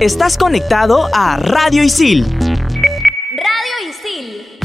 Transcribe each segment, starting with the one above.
Estás conectado a Radio Isil. Radio Isil.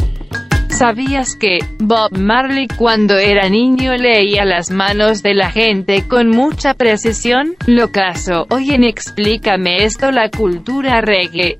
¿Sabías que Bob Marley cuando era niño leía las manos de la gente con mucha precisión? Lo caso, hoy en Explícame esto la cultura reggae.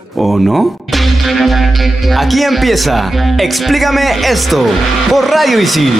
¿O no? Aquí empieza Explícame esto por Radio Isil.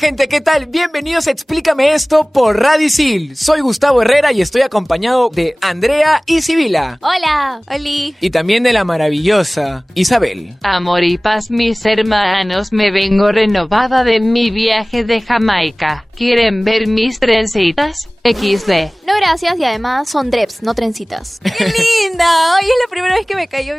Gente, ¿qué tal? Bienvenidos a Explícame esto por Radio Isil. Soy Gustavo Herrera y estoy acompañado de Andrea y Sibila. Hola, Oli. Y también de la maravillosa Isabel. Amor y paz, mis hermanos, me vengo renovada de mi viaje de Jamaica. ¿Quieren ver mis trencitas? XD. No, gracias. Y además son dreps, no trencitas. ¡Qué linda! Hoy es la primera vez que me cayó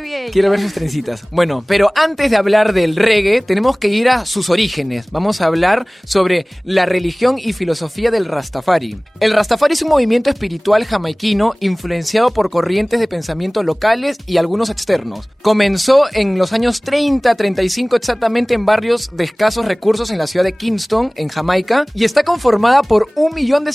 bien. Quiero ver sus trencitas. Bueno, pero antes de hablar del reggae, tenemos que ir a sus orígenes. Vamos a hablar sobre la religión y filosofía del Rastafari. El Rastafari es un movimiento espiritual jamaiquino influenciado por corrientes de pensamiento locales y algunos externos. Comenzó en los años 30-35 exactamente en barrios de escasos recursos en la ciudad de Kingston, en Jamaica, y está conformada por un millón de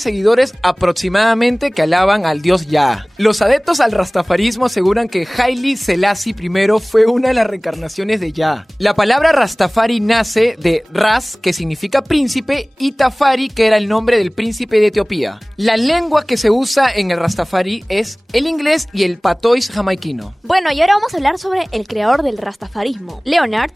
seguidores aproximadamente que alaban al dios Ya. Los adeptos al rastafarismo aseguran que Haile Selassie I fue una de las reencarnaciones de Ya. La palabra Rastafari nace de Ras, que significa príncipe, y Tafari, que era el nombre del príncipe de Etiopía. La lengua que se usa en el Rastafari es el inglés y el patois jamaiquino. Bueno, y ahora vamos a hablar sobre el creador del rastafarismo. Leonard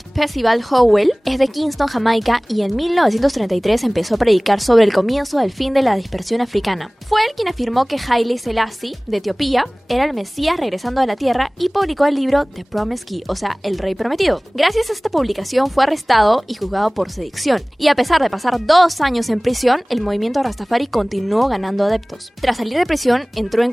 Percival Howell es de Kingston, Jamaica, y en 1933 empezó a predicar sobre el comienzo del fin de la dispersión africana. Fue él quien afirmó que Haile Selassie, de Etiopía, era el Mesías regresando a la Tierra y publicó el libro The Promised Key, o sea, El Rey Prometido. Gracias a esta publicación fue arrestado y juzgado por sedición. Y a pesar de pasar dos años en prisión, el movimiento Rastafari continuó ganando adeptos. Tras salir de prisión, entró en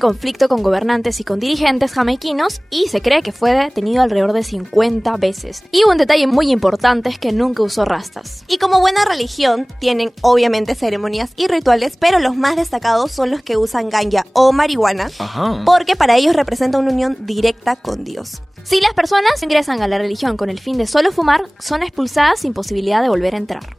conflicto con gobernantes y con dirigentes jamaiquinos y se cree que fue detenido alrededor de 50 veces. Y un detalle muy importante es que nunca usó rastas. Y como buena religión, tienen obviamente ceremonias y rituales, pero los más destacados son los que usan ganja o marihuana, Ajá. porque para ellos representa una unión directa con Dios. Si las personas ingresan a la religión con el fin de solo fumar, son expulsadas sin posibilidad de volver a entrar.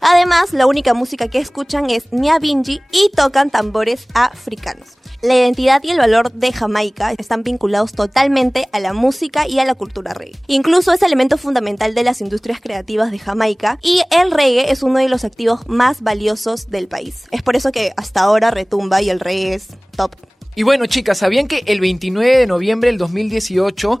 Además, la única música que escuchan es Nyabinji y tocan tambores africanos. La identidad y el valor de Jamaica están vinculados totalmente a la música y a la cultura reggae. Incluso es elemento fundamental de las industrias creativas de Jamaica y el reggae es uno de los activos más valiosos del país. Es por eso que hasta ahora retumba y el reggae es top. Y bueno, chicas, ¿sabían que el 29 de noviembre del 2018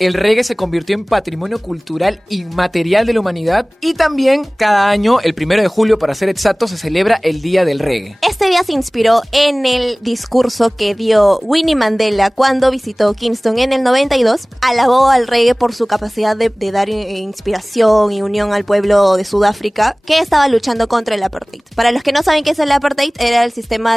el reggae se convirtió en patrimonio cultural inmaterial de la humanidad? Y también cada año, el 1 de julio para ser exacto, se celebra el Día del Reggae. Este día se inspiró en el discurso que dio Winnie Mandela cuando visitó Kingston en el 92. Alabó al reggae por su capacidad de, de dar eh, inspiración y unión al pueblo de Sudáfrica que estaba luchando contra el apartheid. Para los que no saben qué es el apartheid, era el sistema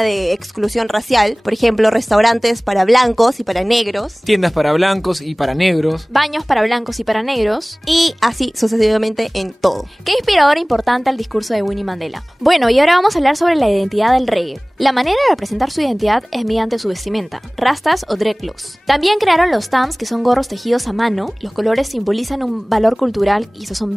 de exclusión racial. Por ejemplo, restaurantes para blancos y para negros. Tiendas para blancos y para negros. Baños para blancos y para negros. Y así sucesivamente en todo. Qué inspirador e importante el discurso de Winnie Mandela. Bueno, y ahora vamos a hablar sobre la identidad del reggae. La manera de representar su identidad es mediante su vestimenta, rastas o dreadlocks. También crearon los tams, que son gorros tejidos a mano. Los colores simbolizan un valor cultural y esos son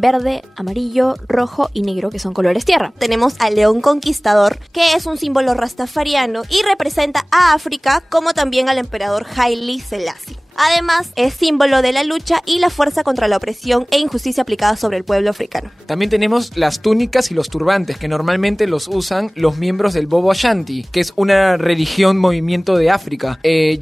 verde, amarillo, rojo y negro, que son colores tierra. Tenemos al león conquistador, que es un símbolo rastafariano y representa a África como también al emperador Haile Selassie. Además, es símbolo de la lucha y la fuerza contra la opresión e injusticia aplicada sobre el pueblo africano. También tenemos las túnicas y los turbantes, que normalmente los usan los miembros del Bobo Ashanti, que es una religión movimiento de África. Eh,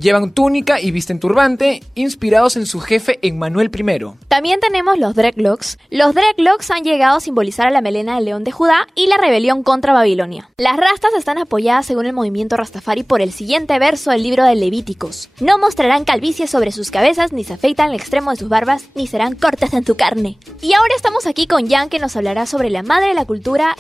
llevan túnica y visten turbante, inspirados en su jefe Emmanuel I. También tenemos los dreadlocks. Los dreadlocks han llegado a simbolizar a la melena del león de Judá y la rebelión contra Babilonia. Las rastas están apoyadas según el movimiento Rastafari por el siguiente verso del libro de Levíticos. No mostrarán calvicie sobre sus cabezas, ni se afeitan el extremo de sus barbas, ni serán cortes en tu carne. Y ahora estamos aquí con Jan que nos hablará sobre la madre de la cultura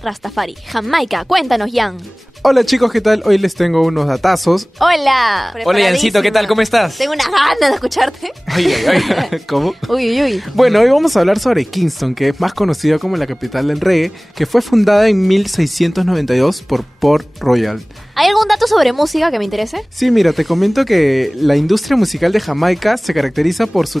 Rastafari, Jamaica. Cuéntanos, Jan. Hola chicos, ¿qué tal? Hoy les tengo unos datazos. Hola. Hola, Yancito, ¿qué tal? ¿Cómo estás? Tengo unas ganas de escucharte. Ay, ay, ay. ¿Cómo? Uy, uy, uy. Bueno, hoy vamos a hablar sobre Kingston, que es más conocido como la capital del reggae, que fue fundada en 1692 por Port Royal. ¿Hay algún dato sobre música que me interese? Sí, mira, te comento que la industria musical de Jamaica se caracteriza por su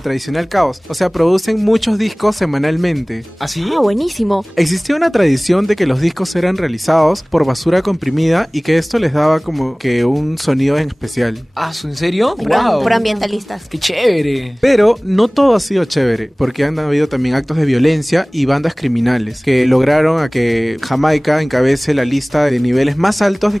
tradicional caos, o sea, producen muchos discos semanalmente. ¿Así? Ah, buenísimo. Existía una tradición de que los discos eran realizados por basura comprimida y que esto les daba como que un sonido en especial. Ah, ¿en serio? Por, Wow. por ambientalistas. Qué chévere. Pero no todo ha sido chévere, porque han habido también actos de violencia y bandas criminales que lograron a que Jamaica encabece la lista de niveles más altos de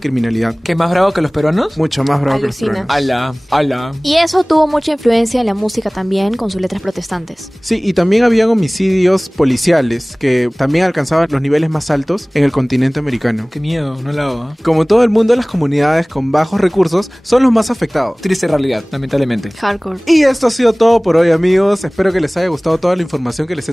criminalidad. ¿Qué más bravo que los peruanos? Mucho más bravo que los peruanos. Ala, ala. Y eso tuvo mucha influencia en la música también, con sus letras protestantes. Sí, y también habían homicidios policiales que también alcanzaban los niveles más altos en el continente americano. Qué miedo, no la hago. ¿eh? Como todo el mundo, las comunidades con bajos recursos son los más afectados. Triste realidad, lamentablemente. Hardcore. Y esto ha sido todo por hoy, amigos. Espero que les haya gustado toda la información que les he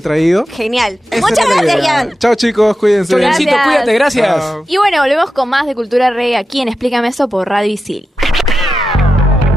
traído. Genial. Esta Muchas gracias. Jan. Chao, chicos. Cuídense. Gracias. cuídate, gracias. Chao. Y bueno, volvemos con más de cultura reggae aquí en Explícame esto por Radio Isil.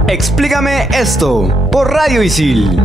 Explícame esto por Radio Isil.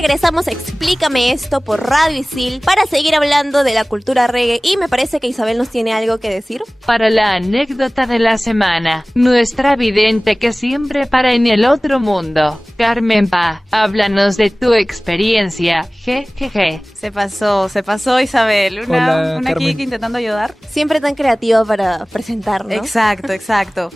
Regresamos a Explícame esto por Radio Isil para seguir hablando de la cultura reggae y me parece que Isabel nos tiene algo que decir. Para la anécdota de la semana, nuestra vidente que siempre para en el otro mundo, Carmen Pa, háblanos de tu experiencia, jejeje. Se pasó, se pasó Isabel. Una, Hola, una geek intentando ayudar. Siempre tan creativa para presentar, ¿no? Exacto, exacto.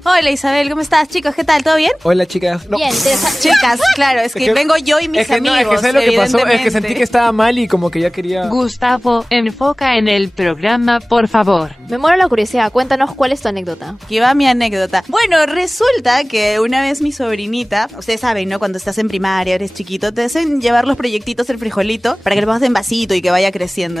Hola Isabel, ¿cómo estás? Chicos, ¿qué tal? ¿Todo bien? Hola, chicas. No. Bien. Chicas, claro, es que, Es que- vengo yo y mis es que no, amigos. es que ¿sabes lo que pasó? Es que sentí que estaba mal y como que ya quería... Gustavo, enfoca en el programa, por favor. Me muero la curiosidad. Cuéntanos cuál es tu anécdota. Aquí va mi anécdota. Bueno, resulta que una vez mi sobrinita, ustedes saben, ¿no? Cuando estás en primaria, eres chiquito, te hacen llevar los proyectitos del frijolito para que lo pongas en vasito y que vaya creciendo.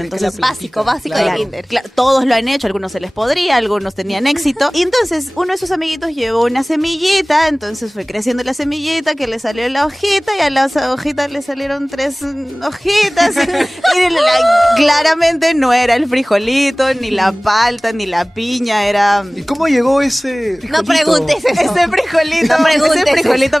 Entonces, Básico, básico Claro, de kinder. claro, todos lo han hecho, algunos se les podría, algunos tenían éxito. Y entonces uno de sus amiguitos llevó una semillita, entonces fue creciendo la semillita, que le salió la hojita y a las hojitas le salieron tres mm, hojitas. y la- claramente no era el frijolito, ni la palta, ni la piña, era... ¿Y cómo llegó ese No frijolito? preguntes eso. Ese frijolito, No preguntes ese frijolito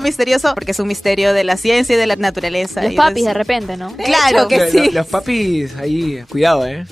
misterioso, porque es un misterio de la ciencia y de la naturaleza. Los papis de repente, ¿no? Claro que Los- sí. Los papis ahí, cuidado, ¿eh?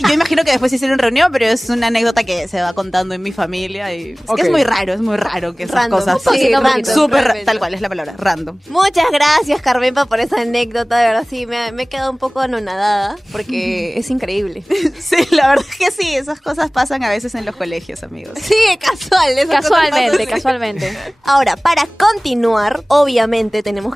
Yo imagino que después hicieron reunión, pero es una anécdota que se va contando en mi familia y es que es muy raro, es muy raro que esas Random, cosas pasen. random, tal cual es la palabra, random. Muchas gracias, Carmenpa, por esa anécdota. De verdad, sí, me, me he quedado un poco anonadada porque es increíble. Sí, la verdad es que sí, esas cosas pasan a veces en los colegios, amigos. Sí, casual. esas cosas Casualmente, pasan. casualmente. Ahora, para continuar, obviamente tenemos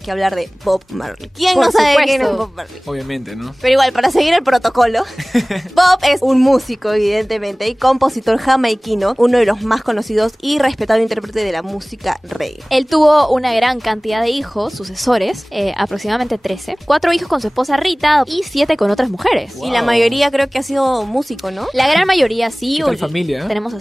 que hablar de Bob Marley. ¿Quién Por no sabe supuesto. quién es Bob Marley? Obviamente, ¿no? Pero igual, para seguir el protocolo, Bob es un músico, evidentemente, y compositor jamaiquino, uno de los más conocidos y respetado intérprete de la música reggae. Él tuvo una gran cantidad de hijos, sucesores, eh, aproximadamente 13. Cuatro hijos con su esposa Rita y siete con otras mujeres. Y la mayoría creo que ha sido músico, ¿no? La gran mayoría sí. ¿Qué tal familia? Tenemos a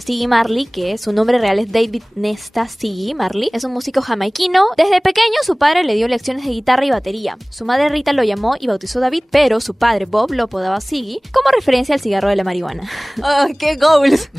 Siggy Marley, que su nombre real es David Nesta Siggy Marley. Es un músico jamaiquino. Desde pequeño su padre le dio lecciones de guitarra y batería. Su madre Rita lo llamó y bautizó David, pero su padre Bob lo apodaba Siggy como referencia al cigarro de la marihuana. ¡Oh, qué goals!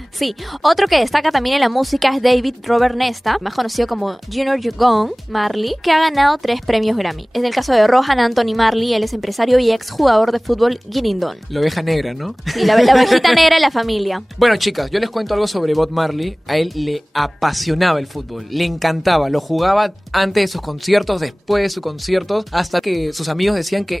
Sí, otro que destaca también en la música es David Robert Nesta, más conocido como Junior Gong Marley, que ha ganado tres premios Grammy. Es el caso de Rohan Anthony Marley, él es empresario y ex jugador de fútbol Guinindon. La oveja negra, ¿no? Sí, la, la ovejita negra de la familia. Bueno, chicas, yo les cuento algo sobre Bob Marley. A él le apasionaba el fútbol, le encantaba, lo jugaba antes de sus conciertos, después de sus conciertos, hasta que sus amigos decían que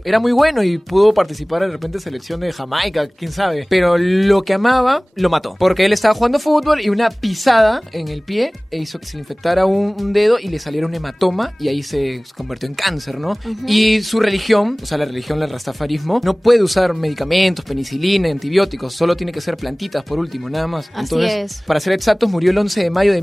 era muy bueno y pudo participar de repente en selección de Jamaica, quién sabe. Pero lo que amaba, lo mató. Porque él estaba jugando fútbol y una pisada en el pie e hizo que se le infectara un, un dedo y le saliera un hematoma y ahí se convirtió en cáncer, ¿no? Y su religión, o sea, la religión del rastafarismo, no puede usar medicamentos, penicilina, antibióticos, solo tiene que ser plantitas por último, nada más. Así Entonces, es. para ser exactos, murió el 11 de mayo de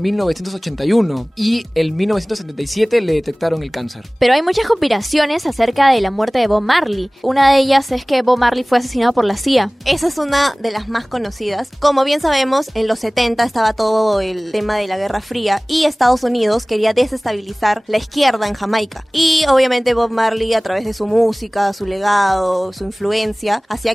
1981 y en 1977 le detectaron el cáncer. Pero hay muchas conspiraciones acerca de la muerte de Bob Marley. Una de ellas es que Bob Marley fue asesinado por la CIA. Esa es una de las más conocidas. Como bien sabemos, en los 70 estaba todo el tema de la Guerra Fría y Estados Unidos quería desestabilizar la izquierda en Jamaica. Y obviamente Bob Marley a través de su música, su legado, su influencia, hacía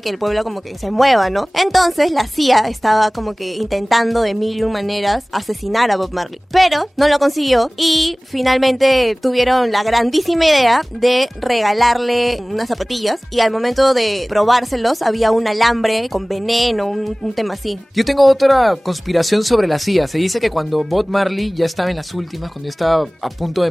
que el pueblo como que se mueva, ¿no? Entonces la CIA estaba como que intentando de mil y un maneras asesinar a Bob Marley. Pero no lo consiguió y finalmente tuvieron la grandísima idea de regalarle unas zapatillas y al momento de probárselos había un alambre con veneno, un, un tema así. Yo tengo otra conspiración sobre la CIA. Se dice que cuando Bob Marley ya estaba en las últimas, cuando ya estaba a punto de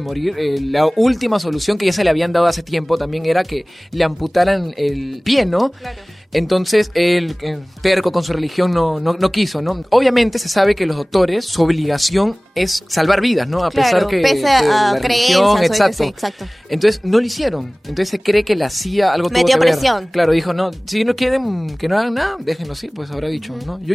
morir, eh, la última solución que ya se le habían dado hace tiempo también era que le amputaran el pie, ¿no? Claro. Entonces él, terco con su religión, no, no, no quiso, ¿no? Obviamente se sabe que los doctores, su obligación es salvar vidas, ¿no? A pesar Claro, que, pese que a la creencias religión, o exacto. exacto. Entonces no lo hicieron. Entonces se cree que la CIA algo tuvo Metió que ver. presión. Claro, dijo, no, si no quieren que no hagan nada, déjenlo así, pues habrá dicho, ¿no? Yo,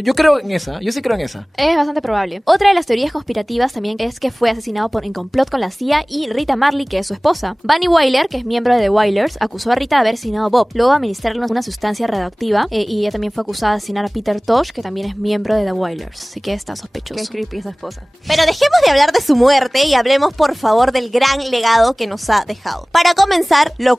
yo creo en esa, yo sí creo en esa. Es bastante probable. Otra de las teorías conspirativas también es que fue asesinado por en complot con la CIA y Rita Marley, que es su esposa. Bunny Wyler, que es miembro de The Wailers, acusó a Rita de haber asesinado a Bob, luego de administrarle una sustancia radioactiva eh, y ella también fue acusada de asesinar a Peter Tosh, que también es miembro de The Wailers. Así que está sospechoso. Qué creepy esa esposa. Pero dejemos de hablar de su muerte y hablemos por favor del gran legado que nos ha dejado. Para comenzar, lo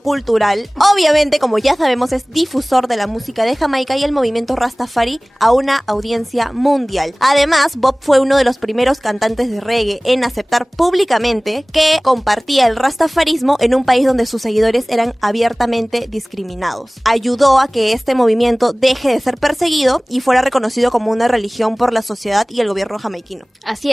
cultural. Obviamente, como ya sabemos, es difusor de la música de Jamaica y el movimiento Rastafari a una audiencia mundial. Además, Bob fue uno de los primeros cantantes de reggae en aceptar públicamente que compartía el rastafarismo en un país donde sus seguidores eran abiertamente discriminados. Ayudó a que este movimiento deje de ser perseguido y fuera reconocido como una religión por la sociedad y el gobierno jamaiquino. Así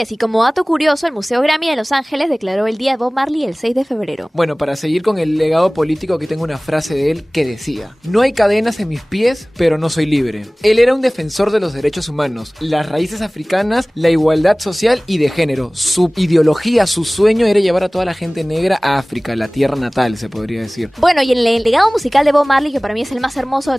es, y como dato curioso, el Museo Grammy de Los Ángeles declaró el Día de Bob Marley el 6 de febrero. Bueno, para seguir con el legado político, aquí tengo una frase de él que decía, no hay cadenas en mis pies, pero no soy libre. Él era un defensor de los derechos humanos, las raíces africanas, la igualdad social y de género. Su ideología, su sueño era llevar a toda la gente negra a África, la tierra natal, se podría decir. Bueno, y en el legado musical de Bob Marley, que para mí es el más hermoso de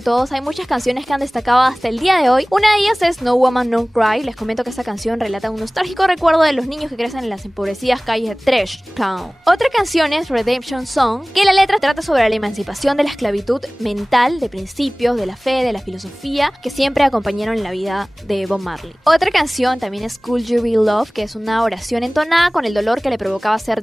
todos, muchas canciones que han destacado hasta el día de hoy. Una de ellas es No Woman No Cry. Les comento que esta canción relata un nostálgico recuerdo de los niños que crecen en las empobrecidas calles de Trash Town. Otra canción es Redemption Song, que la letra trata sobre la emancipación de la esclavitud mental, de principios, de la fe, de la filosofía, que siempre acompañaron en la vida de Bob Marley. Otra canción también es Cool You Be Love, que es una oración entonada con el dolor que le provocaba ser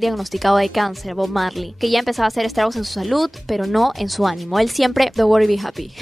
diagnosticado de cáncer, Bob Marley, que ya empezaba a hacer estragos en su salud, pero no en su ánimo. Él siempre, Don't worry, be happy.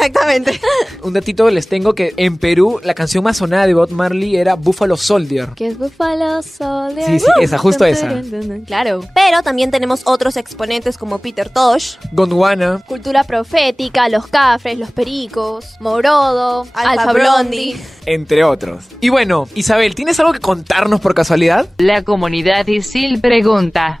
Exactamente. Un datito les tengo que en Perú la canción más sonada de Bob Marley era Buffalo Soldier. Que es Buffalo Soldier. Sí, sí, esa, justo esa. Claro. Pero también tenemos otros exponentes como Peter Tosh, Gondwana. Cultura profética, los cafres, los pericos, Morodo, Alfa, Blondie. Blondie. entre otros. Y bueno, Isabel, ¿tienes algo que contarnos por casualidad? La comunidad Isil pregunta,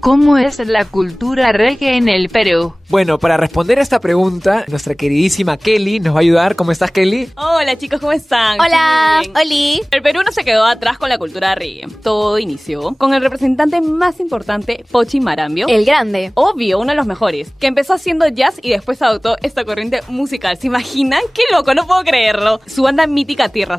¿cómo es la cultura reggae en el Perú? Bueno, para responder a esta pregunta, nuestra queridísima Kelly nos va a ayudar. ¿Cómo estás, Kelly? Hola chicos, ¿cómo están? Hola. Oli. El Perú no se quedó atrás con la cultura reggae. Todo inició con el representante más importante, Pochi Marambio. El grande. Obvio, uno de los mejores, que empezó haciendo jazz y después adoptó esta corriente musical. ¿Se imaginan? ¡Qué loco! No puedo creerlo. Su banda mítica Tierra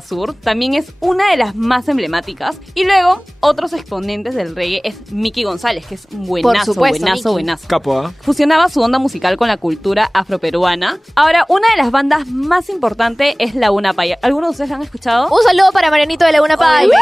Sur también es una de las más emblemáticas. Y luego, otros exponentes del reggae es Mickey González, que es un buenazo, supuesto, buenazo, Mickey. buenazo. Capo, ¿ah? Fusionaba su onda musical con la cultura afroperuana. Ahora, una de las bandas más importantes es Laguna Paya. ¿Algunos de ustedes la han escuchado? Un saludo para Marianito de Laguna Pai.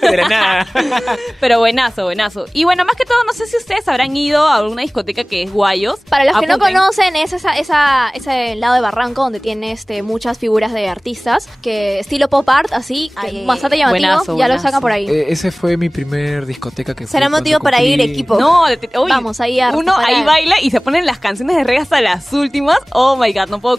De la nada. Pero buenazo, buenazo. Y bueno, más que todo, no sé si ustedes habrán ido a alguna discoteca que es Guayos. Para los que no conocen, es esa, esa, ese lado de Barranco donde tiene este, muchas figuras de artistas, que estilo pop art, así, que Ay, bastante llamativo, buenazo, ya lo sacan por ahí. Eh, ese fue mi primer discoteca que Será motivo para ir, equipo. No, oye, Vamos ahí a Uno ahí baila y se ponen las canciones de reggae hasta las últimas. Oh my god, no puedo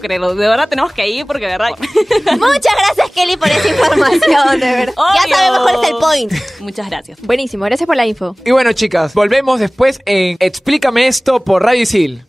creerlo. De verdad tenemos que ir porque de verdad. Muchas gracias, Kelly, por esa información, de verdad. Ya sabemos cuál es el point. Muchas gracias. Buenísimo, gracias por la info. Y bueno, chicas, volvemos después en Explícame esto por Radio Isil.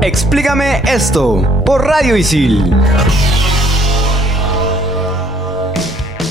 Explícame esto por Radio Isil.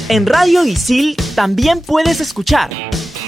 En Radio Isil también puedes escuchar.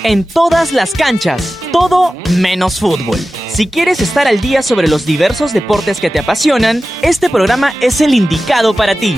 En todas las canchas, todo menos fútbol. Si quieres estar al día sobre los diversos deportes que te apasionan, este programa es el indicado para ti.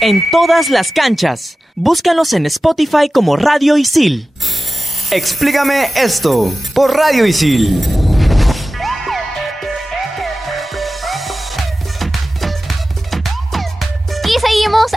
En todas las canchas, búscanos en Spotify como Radio Isil. Explícame esto por Radio Isil.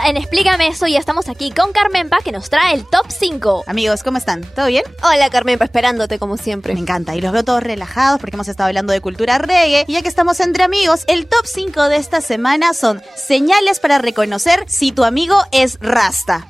En Explícame eso y estamos aquí con Carmenpa que nos trae el top 5. Amigos, ¿cómo están? ¿Todo bien? Hola Carmenpa, esperándote como siempre. Me encanta y los veo todos relajados porque hemos estado hablando de cultura reggae y ya que estamos entre amigos, el top 5 de esta semana son señales para reconocer si tu amigo es rasta.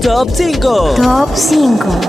Top 5. Top 5.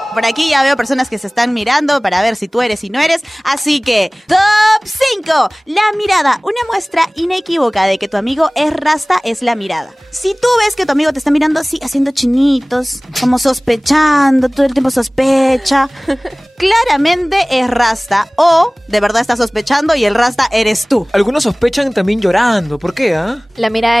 Por aquí ya veo personas que se están mirando para ver si tú eres y no eres. Así que, top 5. La mirada. Una muestra inequívoca de que tu amigo es rasta es la mirada. Si tú ves que tu amigo te está mirando así, haciendo chinitos, como sospechando, todo el tiempo sospecha, claramente es rasta. O de verdad está sospechando y el rasta eres tú. Algunos sospechan también llorando. ¿Por qué, ah? La mirada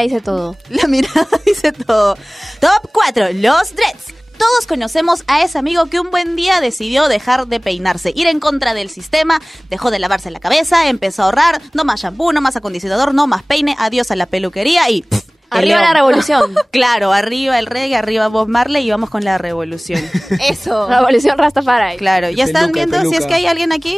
dice todo. La mirada dice todo. Top 4. Los dreads. Todos conocemos a ese amigo que un buen día decidió dejar de peinarse, ir en contra del sistema, dejó de lavarse la cabeza, empezó a ahorrar, no más shampoo, no más acondicionador, no más peine, adiós a la peluquería y... pff, Arriba la revolución. Claro, arriba el reggae, arriba Bob Marley y vamos con la revolución. Eso. Revolución Rastafari. Claro, ¿ya están Peluca, viendo si es que hay alguien aquí?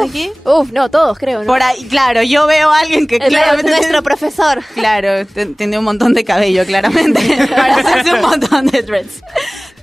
aquí? Uf, no, todos creo, ¿no? Por ahí, claro, yo veo a alguien que El- claramente nuestro tiene- profesor. Claro, tiene un montón de cabello, claramente, para hacerse un montón de dreads.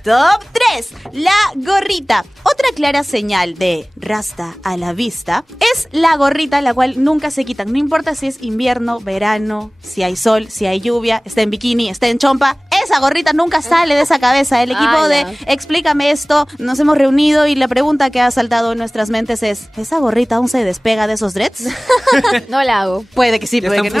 Top 3. La gorrita. Otra clara señal de rasta a la vista es la gorrita, la cual nunca se quitan. No importa si es invierno, verano, si hay sol, si hay lluvia, está en bikini, está en chompa. Esa gorrita nunca sale de esa cabeza. El equipo de Explícame esto, nos hemos reunido y la pregunta que ha saltado en nuestras mentes es, ¿esa gorrita aún se despega de esos dreads? No la hago. Puede que sí, Ya puede están que no.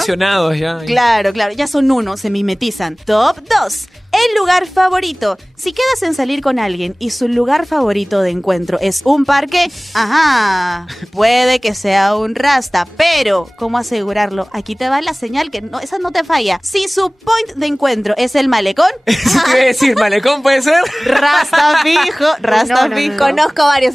fusionados ya. Claro, claro, ya son uno, se mimetizan. Top 2. El lugar favorito. Si quedas en salir con alguien y su lugar favorito de encuentro es un parque, ajá, puede que sea un rasta, pero ¿cómo asegurarlo? Aquí te va la señal que no, esa no te falla. Si su point de encuentro es el malecón, ¿Eso qué iba a decir? ¿Malecón puede ser? rasta fijo, rasta No, no, no, fijo. no. Conozco varios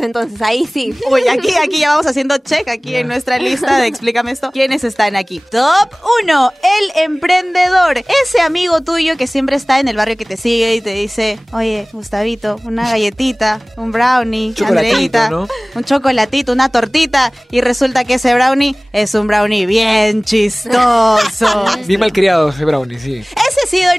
entonces, ahí sí. Uy, aquí, aquí ya vamos haciendo check aquí en nuestra lista de Explícame esto. ¿Quiénes están aquí? Top 1, el emprendedor. Ese amigo tuyo que siempre está en el barrio que te sigue y te dice, oye, Gustavito, una galletita, un brownie, Chocolatito, Andreita, ¿no? un chocolatito, una tortita. Y resulta que ese brownie es un brownie bien chistoso. Bien malcriado ese brownie, sí. Ese ha sido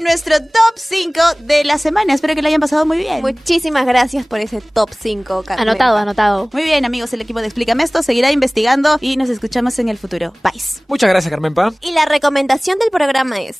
nuestro top 5 de la semana. Espero que lo hayan pasado muy bien. Muchísimas gracias por ese top 5, Carmen. Anotado, anotado. Muy bien, amigos, el equipo de Explícame esto seguirá investigando y nos escuchamos en el futuro. Bye. Muchas gracias, Carmen Pa. Y la recomendación del programa es...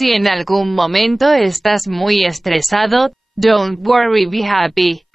Si en algún momento estás muy estresado, don't worry, be happy.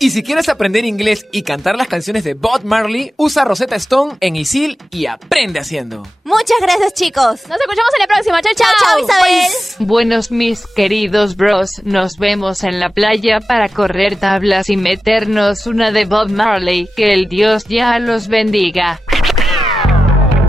Y si quieres aprender inglés y cantar las canciones de Bob Marley, usa Rosetta Stone en Isil y aprende haciendo. Muchas gracias, chicos. Nos escuchamos en la próxima. Chao, chao. Chao, Isabel. Buenos mis queridos bros, nos vemos en la playa para correr tablas y meternos una de Bob Marley. Que el Dios ya los bendiga.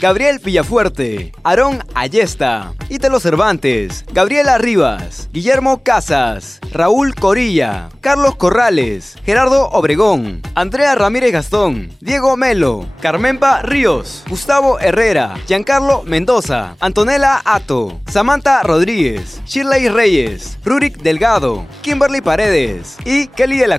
Gabriel Villafuerte, Aarón Ayesta, Ítalo Cervantes, Gabriela Rivas, Guillermo Casas, Raúl Corilla, Carlos Corrales, Gerardo Obregón, Andrea Ramírez Gastón, Diego Melo, Carmenpa Ríos, Gustavo Herrera, Giancarlo Mendoza, Antonella Ato, Samantha Rodríguez, Shirley Reyes, Rurik Delgado, Kimberly Paredes y Kelly de la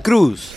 Cruz.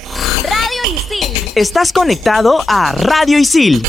Estás conectado a Radio Isil